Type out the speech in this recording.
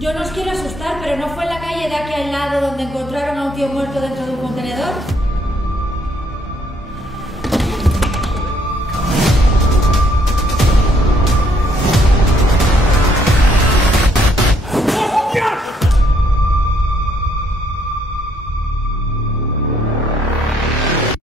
Yo no os quiero asustar, pero ¿no fue en la calle de aquí al lado donde encontraron a un tío muerto dentro de un contenedor?